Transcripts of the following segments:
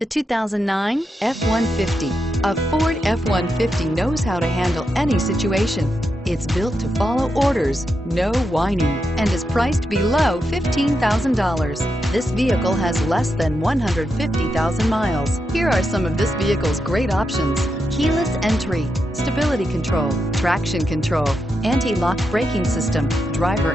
The 2009 F-150. A Ford F-150 knows how to handle any situation. It's built to follow orders, no whining, and is priced below $15,000. This vehicle has less than 150,000 miles. Here are some of this vehicle's great options. Keyless entry, stability control, traction control, anti-lock braking system, driver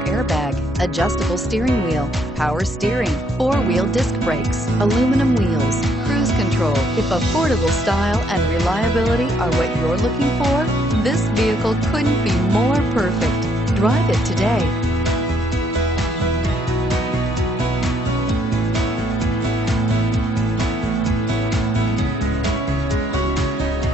airbag, adjustable steering wheel, power steering, four-wheel disc brakes, aluminum wheels, cruise control. If affordable style and reliability are what you're looking for, this vehicle couldn't be more perfect. Drive it today.